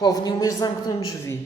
Powinien umiesz zamknąć drzwi.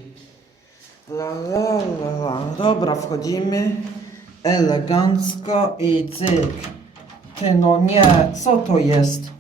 La la la la. Dobra, wchodzimy. Elegancko i cyk. Ty no nie, co to jest?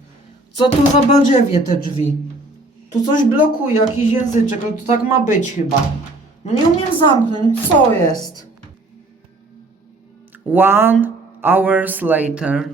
Co to za badziewie te drzwi? Tu coś blokuje, jakiś języczek, ale to tak ma być chyba. No nie umiem zamknąć, co jest? One hours later.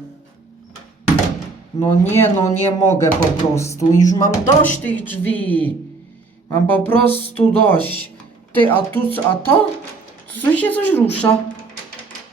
No nie, no nie mogę po prostu. Już mam dość tych drzwi. Mam po prostu dość. Ty, a tu, a to? Tu się coś rusza.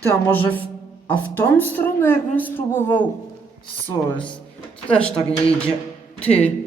Ty, a może w, a w tą stronę jakbym spróbował... Co jest? To też tak nie idzie. Ty.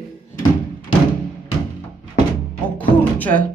O kurcze.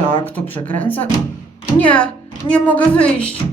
Jak to przekręcę? Nie, nie mogę wyjść.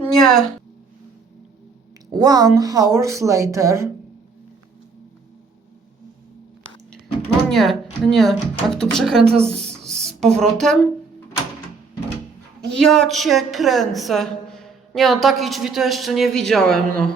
Nie. One hours later. No nie, nie. Jak to przekręcę z, z powrotem? Ja cię kręcę. Nie no, takich drzwi to jeszcze nie widziałem, no.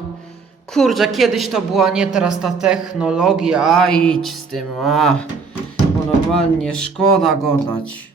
Kurczę, kiedyś to była, nie teraz ta technologia, a idź z tym, a. Bo normalnie szkoda godać.